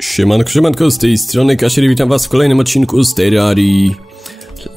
Siemanko, siemanko, z tej strony Kasier witam was w kolejnym odcinku z Terrarii.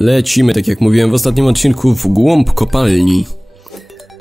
Lecimy, tak jak mówiłem w ostatnim odcinku, w głąb kopalni.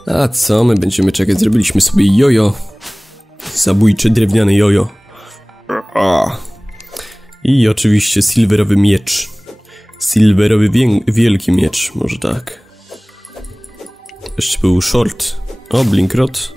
A co, my będziemy czekać, zrobiliśmy sobie jojo. Zabójcze drewniane jojo. I oczywiście silverowy miecz. Silverowy wielki miecz, może tak. Jeszcze był short. O, blinkrot.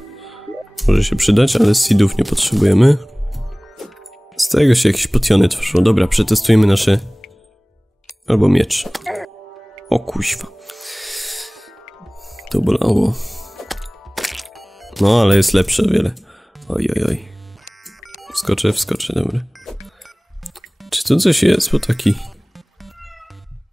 Może się przydać, ale seedów nie potrzebujemy. Z tego się jakieś potiony tworzą. Dobra, przetestujemy nasze... Albo miecz. O kuźwa. To bolało. No, ale jest lepsze o wiele. Oj, oj, oj. Wskoczę, wskoczę, dobra. Czy tu coś jest, bo taki...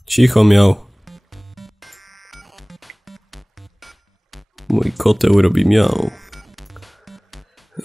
Cicho miał. Mój koteł robi miał.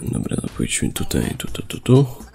Dobra, no pójdźmy tutaj, tu, tu, tu, tu.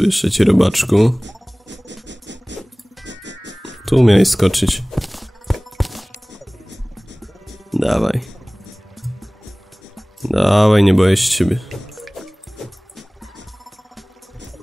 Słyszę cię, robaczku. Tu miałeś skoczyć. Dawaj. Dawaj, nie boję się ciebie.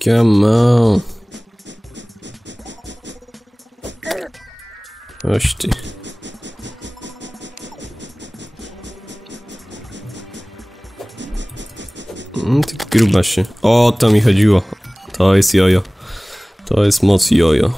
Come on. Oś ty. Mm, gruba się. O, to mi chodziło. To jest jojo. To jest moc jojo.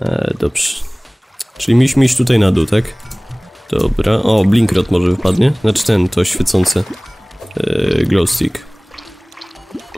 E, dobrze. Czyli mieliśmy iść tutaj na dół, tak? Dobra. O, blinkrot może wypadnie. Znaczy ten, to świecące. E, glowstick.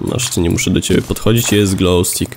Masz, nie muszę do ciebie podchodzić. Jest glowstick.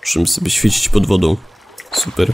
Możemy sobie świecić pod wodą. Super.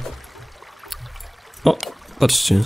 O, patrzcie.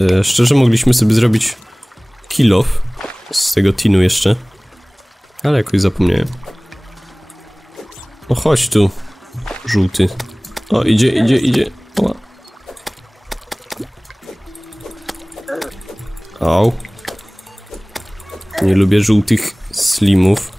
E, szczerze mogliśmy sobie zrobić kill off z tego tinu jeszcze. Ale jakoś zapomniałem. No chodź tu, żółty. O, idzie, idzie, idzie. O. Au. Nie lubię żółtych slimów.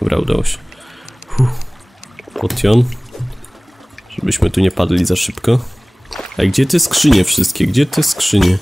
Dobra, udało się. Huh. Potion. Żebyśmy tu nie padli za szybko. A gdzie te skrzynie wszystkie? Gdzie te skrzynie?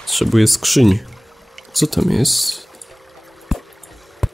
Potrzebuję skrzyń. Co tam jest?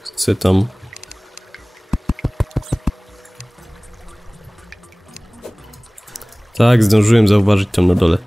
Chcę tam... Tak, zdążyłem zauważyć tam na dole.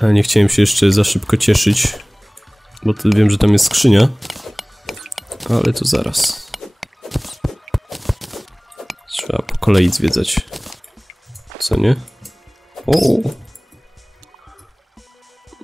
Ale nie chciałem się jeszcze za szybko cieszyć. Bo wiem, że tam jest skrzynia. Ale to zaraz. Trzeba po kolei zwiedzać. Co nie? O!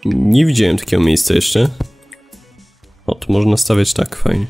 Nie widziałem takiego miejsca jeszcze. O, tu można stawiać tak, fajnie.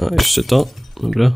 A, jeszcze to. Dobra.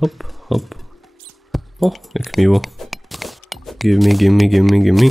Hop, hop. O, jak miło. Give me, give me, give me, give me.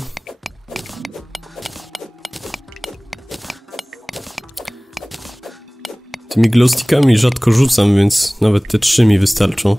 Tymi glowstickami rzadko rzucam, więc nawet te trzy mi wystarczą.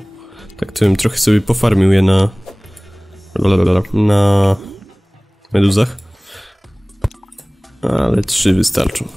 Tak to bym trochę sobie pofarmił je na... na... meduzach. Ale trzy wystarczą.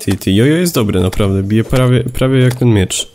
Ty, ty, jojo jest dobre, naprawdę. Bije prawie, prawie jak ten miecz.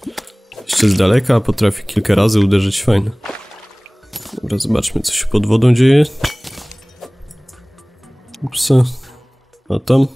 Jeszcze z daleka, potrafi kilka razy uderzyć fajnie. Dobra, zobaczmy, co się pod wodą dzieje. Ups. A tam?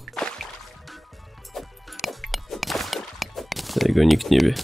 Tego nikt nie wie.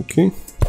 Okej. Okay.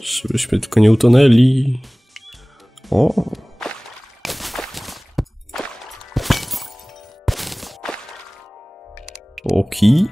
Żebyśmy tylko nie utonęli. O. Oki.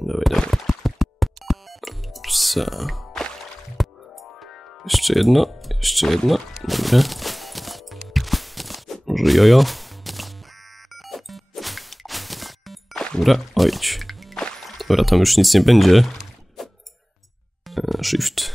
Dawaj, dawaj. Psa. Jeszcze jedno, jeszcze jedno. Dobra. Może jojo. Dobra, ojdź. Dobra, tam już nic nie będzie. E, shift.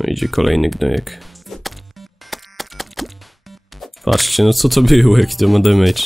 No idzie kolejny gnojek. Patrzcie, no co to było, jaki to ma damage.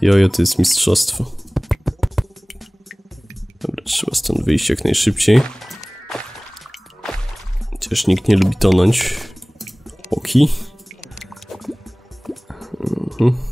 Jojo, to jest mistrzostwo. Dobra, trzeba stąd wyjść jak najszybciej. Chociaż nikt nie lubi tonąć. Oki. Mhm.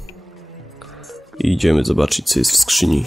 I idziemy zobaczyć, co jest w skrzyni.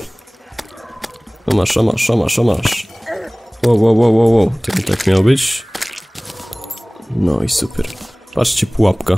A masz, a masz, a masz, a masz. Wow, wow, wow, wow, wow. Tak, tak miało być. No i super. Patrzcie, pułapka.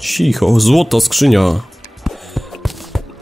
Cicho, złota skrzynia.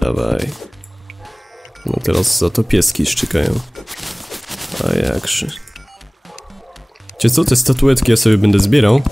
Dawaj. No teraz za to pieski szczekają. A jakże. Wiecie co, te statuetki ja sobie będę zbierał.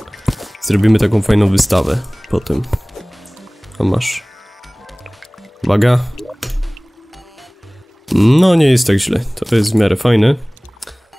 Zrobimy taką fajną wystawę potem. A masz. Uwaga. No nie jest tak źle. To jest w miarę fajne.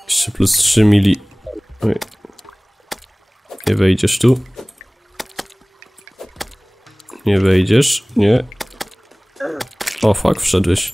Jeszcze plus 3 mili... Oj. Nie wejdziesz tu. Nie wejdziesz. Nie. O fuck, wszedłeś.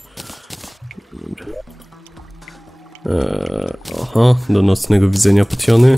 Eee, aha, do nocnego widzenia potiony.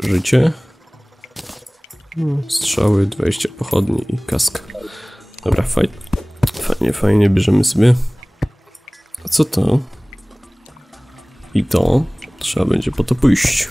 Życie. Hmm, Strzały, 20 pochodni i kaska. Dobra, fajnie. Fajnie, fajnie, bierzemy sobie. A co to? I to. Trzeba będzie po to pójść.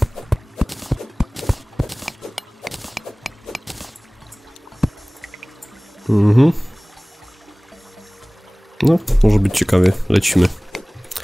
Mhm. No, może być ciekawie. Lecimy.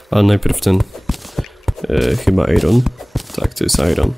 Ale najpierw ten... E, chyba Iron. Tak, to jest Iron.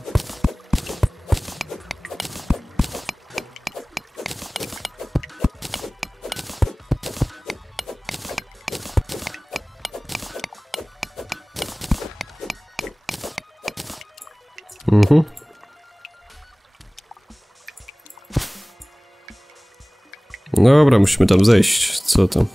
Dobra, musimy tam zejść. Co tam?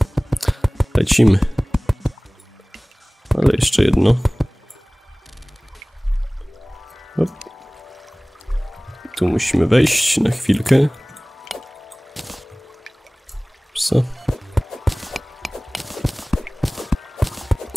Lecimy. Ale jeszcze jedno. Hop. Tu musimy wejść na chwilkę. Co?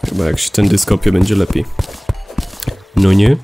Chyba jak się ten dyskopie będzie lepiej. No nie?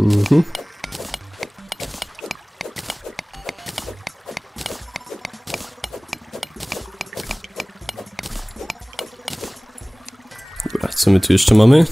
Mhm. Dobra, co my tu jeszcze mamy?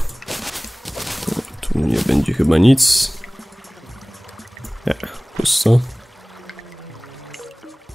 Tu nie będzie chyba nic. Nie, pusto.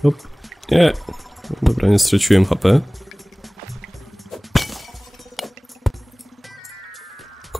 Hop. Nie. Dobra, nie straciłem HP.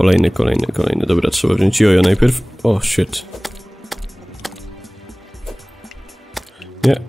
Kolejny, kolejny, kolejny. Dobra, trzeba wziąć jojo najpierw. O, shit. Nie.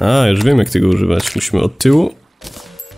A, już wiem jak tego używać. Musimy od tyłu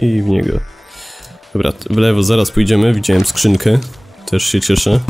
i w niego. Dobra, w lewo zaraz pójdziemy. Widziałem skrzynkę. Też się cieszę.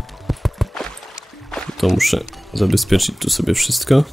To muszę zabezpieczyć tu sobie wszystko.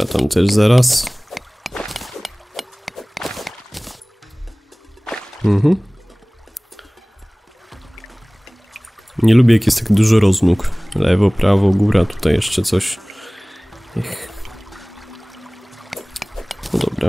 Dobra, tam też zaraz. Mhm. Nie lubię jak jest tak dużo roznóg. Lewo, prawo, góra, tutaj jeszcze coś. Ech. No dobra.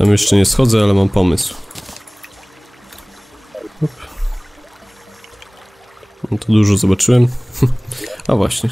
Tam jeszcze nie schodzę, ale mam pomysł. No to dużo zobaczyłem. A właśnie.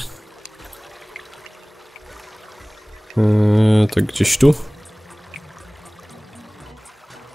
Eee, tak gdzieś tu.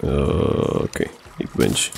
Eee, Okej, okay. niech będzie.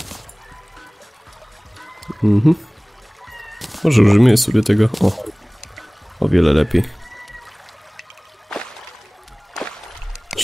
Mhm. Może użyjmy sobie tego. O. O wiele lepiej.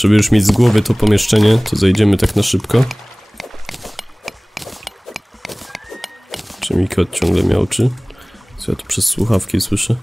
Żeby już mieć z głowy to pomieszczenie, to zejdziemy tak na szybko. Czy mi kot ciągle miałczy? Co ja tu przez słuchawki słyszę?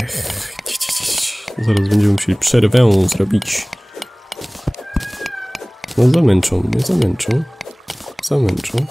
Ech, zaraz będziemy musieli przerwę zrobić. No zamęczą mnie, zamęczą. Zamęczą.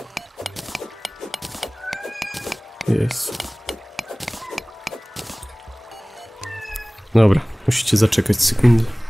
Jest. Dobra, musicie zaczekać sekundę.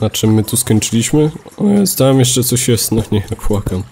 Na czym my tu skończyliśmy? O, jest, tam jeszcze coś jest, no nie, płakam.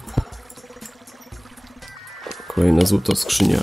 Kolejna złota skrzynia.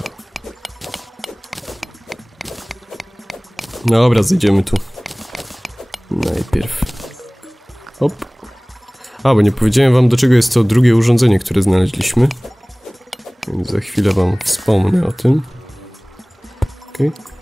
Dobra, zejdziemy tu. Najpierw. Hop. A, bo nie powiedziałem wam do czego jest to drugie urządzenie, które znaleźliśmy. Więc za chwilę wam wspomnę o tym. Okej. Okay.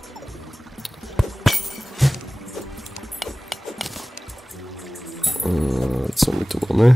Co my tu mamy?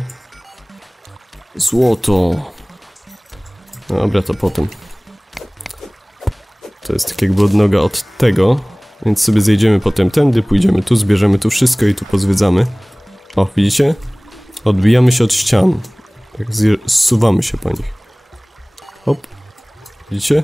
Złoto. Dobra, to potem. To jest tak jakby odnoga od tego, więc sobie zejdziemy potem tędy, pójdziemy tu, zbierzemy tu wszystko i tu pozwiedzamy. O, widzicie? Odbijamy się od ścian. Tak zsuwamy się po nich. Hop. Widzicie?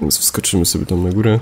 Więc wskoczymy sobie tam na górę.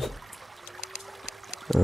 Eee,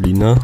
lina.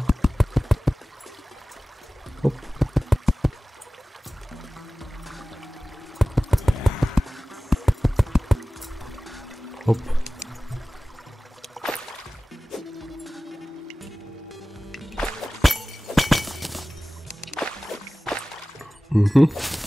Mhm.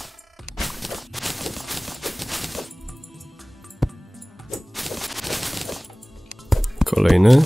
Kolejny.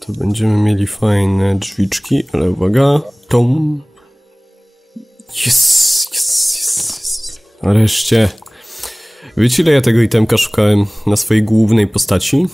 To będziemy mieli fajne drzwiczki, ale uwaga. Tom. Yes, yes, yes, yes. Nareszcie. Wiecie ile ja tego itemka szukałem na swojej głównej postaci?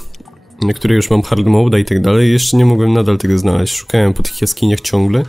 Na której już mam hard mode i tak dalej. Jeszcze nie mogłem nadal tego znaleźć. Szukałem po tych jaskiniach ciągle.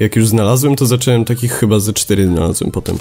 Jak już znalazłem, to zacząłem takich chyba ze cztery znalazłem potem.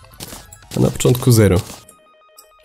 A na początku zero.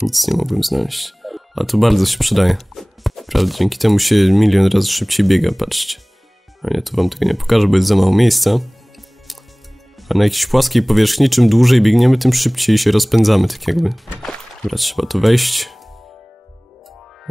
Nic nie mogłem znaleźć. A to bardzo się przydaje. Prawda, dzięki temu się milion razy szybciej biega, patrzcie. A ja tu wam tego nie pokażę, bo jest za mało miejsca. A na jakiejś płaskiej powierzchni, czym dłużej biegniemy, tym szybciej się rozpędzamy, tak jakby. Dobra, trzeba tu wejść.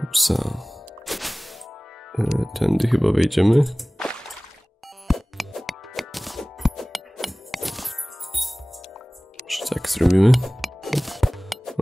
Upsa. E, tędy chyba wejdziemy. Zrobimy.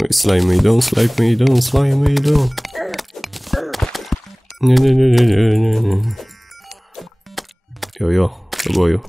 Oj, slime idą, slime idą, slime idą. Nie, nie, nie, nie, nie, nie, nie. Jo, jo, do boju.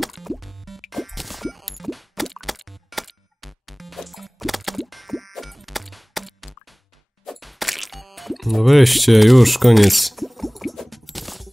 No weźcie, już, koniec.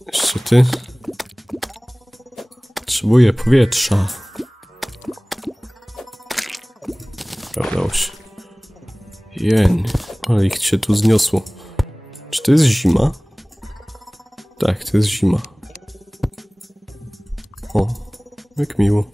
Jeszcze ty. Potrzebuję powietrza. Udało się. Jen, ale ich się tu zniosło. Czy to jest zima? Tak, to jest zima. O, jak miło.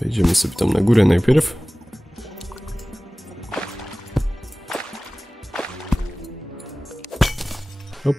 Wejdziemy sobie tam na górę najpierw. Hop.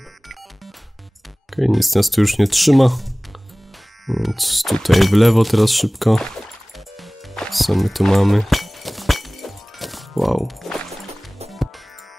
Okej, okay, nic nas tu już nie trzyma. Więc tutaj w lewo teraz szybko. Co my tu mamy? Wow.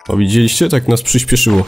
O, widzieliście? Tak nas przyspieszyło.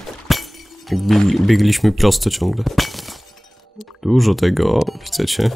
Jak bieg biegliśmy prosto ciągle. Dużo tego, chcecie?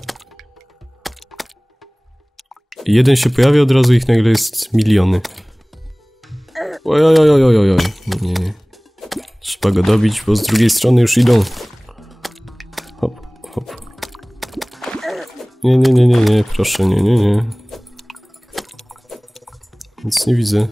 Jeden się pojawia, od razu ich nagle jest miliony. Oj, oj, oj, oj, oj, oj. Nie, nie. Trzeba go dobić, bo z drugiej strony już idą. Hop, hop. Nie, nie, nie, nie, nie, proszę, nie, nie, nie. Nic nie widzę.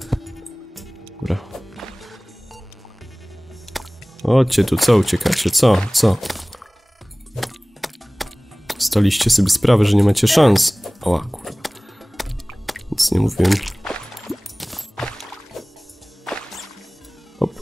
Dobra. Chodźcie tu, co uciekacie? Co? Co? Staliście sobie sprawę, że nie macie szans. O, kurwa. Nic nie mówiłem. Hop.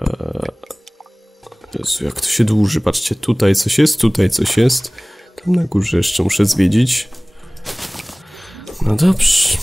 Eee... Jezu, jak to się dłuży. Patrzcie, tutaj coś jest, tutaj coś jest. Tam na górze jeszcze muszę zwiedzić. No dobrze,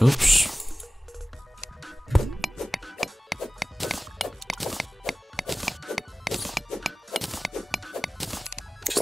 dobrze.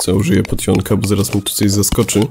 co, użyję potionka, bo zaraz mi tu coś zaskoczy.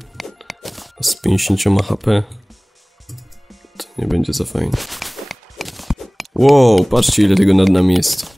Z 50 HP. To nie będzie za fajne. Wow, patrzcie ile tego nad nami jest.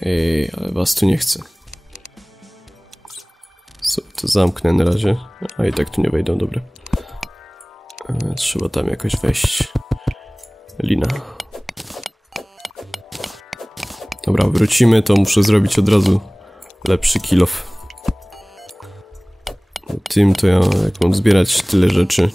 Ej, ale was tu nie chcę. Co, to zamknę na razie. A i tak tu nie wejdą, dobra. Trzeba tam jakoś wejść. Lina. Dobra, wrócimy, to muszę zrobić od razu lepszy kill off. Tym to ja, jak mam zbierać tyle rzeczy,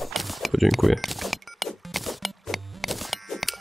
podziękuję.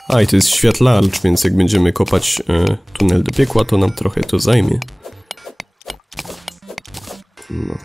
A, i to jest światlarcz, więc jak będziemy kopać e, tunel do piekła, to nam trochę to zajmie. No.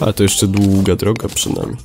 Ale to jeszcze długa droga przed nami,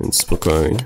więc spokojnie.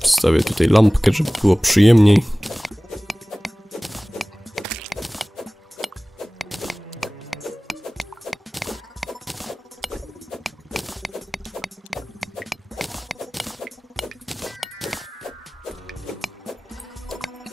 Wstawię tutaj lampkę, żeby było przyjemniej.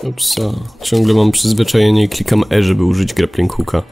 Upsa. Ciągle mam przyzwyczajenie i klikam E, żeby użyć grappling hooka.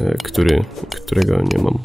e, Który, którego nie mam.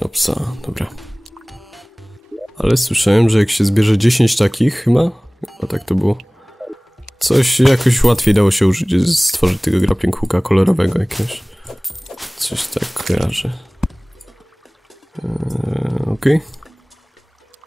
Opsa, dobra. Ale słyszałem, że jak się zbierze 10 takich chyba, a tak to było, coś jakoś łatwiej dało się użyć, stworzyć tego grappling hooka kolorowego jakiegoś. Coś tak kojarzę. Okej.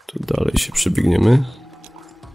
Tu dalej się przebiegniemy.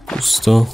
Pusto.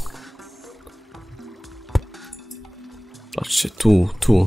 Patrzcie, tu, tu.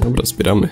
Dobra, zbieramy.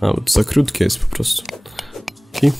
A, bo to za krótkie jest po prostu. Okej.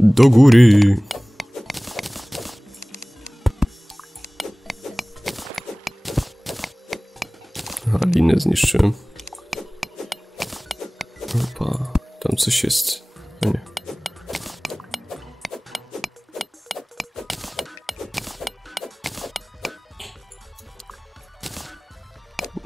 Do góry. Linę zniszczyłem. Opa, tam coś jest. A nie.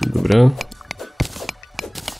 Dobra.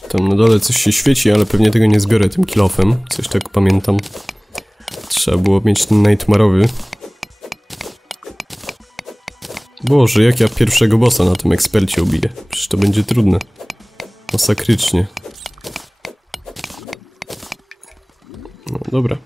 Tam na dole coś się świeci, ale pewnie tego nie zbiorę tym kilofem. Coś tak pamiętam. Trzeba było mieć ten nightmarowy. Boże, jak ja pierwszego bossa na tym ekspercie ubiję. Przecież to będzie trudne. Masakrycznie. No dobra.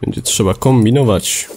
Będzie trzeba kombinować.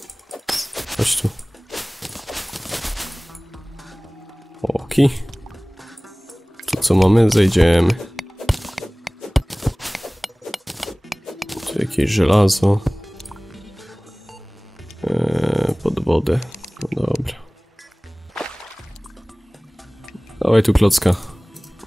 Chodź tu. Oki. Tu co mamy? Zejdziemy. Tu jakieś żelazo. Eee, pod wodę. No dobra. Dawaj tu klocka.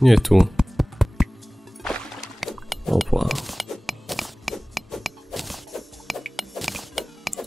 Nie tu. Opła.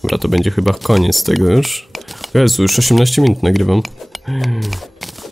Dobra, to będzie chyba koniec tego już. Jezu, już 18 minut nagrywam.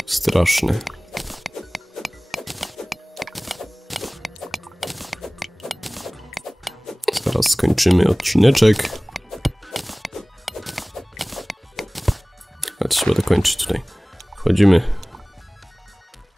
Straszne. Zaraz skończymy odcineczek. A trzeba dokończyć tutaj. Wchodzimy.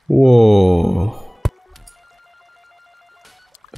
Wow.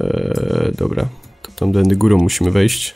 Eee, dobra. To tamtędy górą musimy wejść.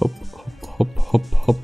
Hop, hop, hop, hop, hop.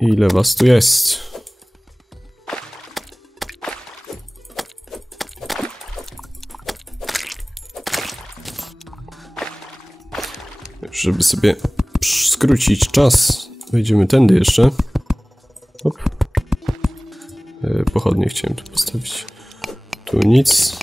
Ile was tu jest? Żeby sobie skrócić czas, wejdziemy tędy jeszcze. Hop. E, pochodnie chciałem tu postawić. Tu nic.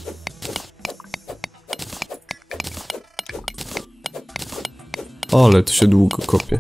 Ale to się długo kopie.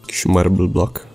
Jakiś marble block.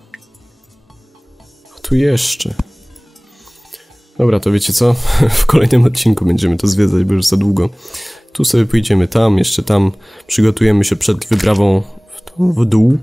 A tu jeszcze. Dobra, to wiecie co? W kolejnym odcinku będziemy to zwiedzać, bo już za długo. Tu sobie pójdziemy tam, jeszcze tam. Przygotujemy się przed wyprawą w, dół.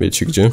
Wiecie gdzie.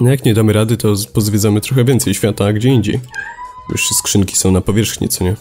No jak nie damy rady, to pozwiedzamy trochę więcej świata, gdzie indziej. Jeszcze skrzynki są na powierzchni, co nie?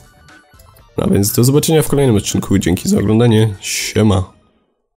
No więc do zobaczenia w kolejnym odcinku. Dzięki za oglądanie. Siema.